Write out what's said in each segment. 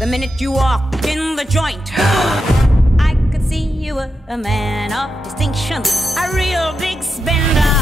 the minute you walked in the joint. I could see you were a man of distinction, a real big spender.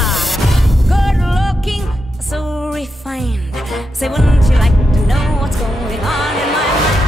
Good looking, so refined. Say, wouldn't you like to know what's going on in my mind?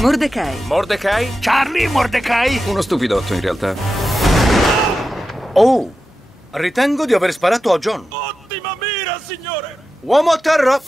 Mordecai. Mordecai? Charlie Mordecai? Uno stupidotto in realtà. Oh, ritengo di aver sparato a John. Ottima mira, signore! Uomo a terra!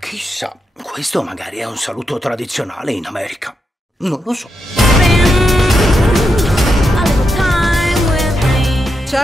Chissà, questo magari è un saluto tradizionale in America. Non lo so.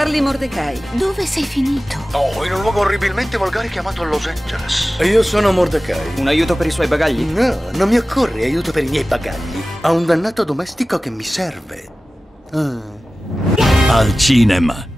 Charlie Mordecai. Dove sei finito? Oh, in un luogo orribilmente volgare chiamato Los Angeles. Io sono Mordecai. Un aiuto per i suoi bagagli? No, non mi occorre aiuto per i miei bagagli. Ho un dannato domestico che mi serve. Ah. Al cinema.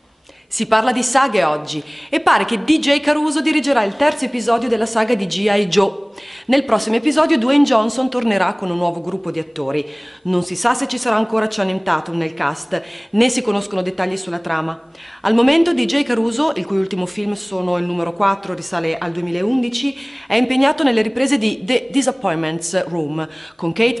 Si parla di saghe oggi e pare che DJ Caruso dirigerà il terzo episodio della saga di G.I. Joe. Nel prossimo episodio Dwayne Johnson tornerà con un nuovo gruppo di attori. Non si sa se ci sarà ancora Channing Tatum nel cast, né si conoscono dettagli sulla trama. Al momento DJ Caruso, il cui ultimo film sono il numero 4, risale al 2011, è impegnato nelle riprese di The Disappointments Room con Kate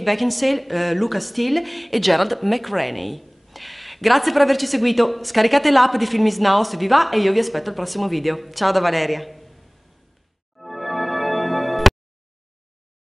Beckinsale, eh, Luca Steele e Gerald McRaney. Grazie per averci seguito, scaricate l'app di Film is Now se vi va e io vi aspetto al prossimo video. Ciao da Valeria!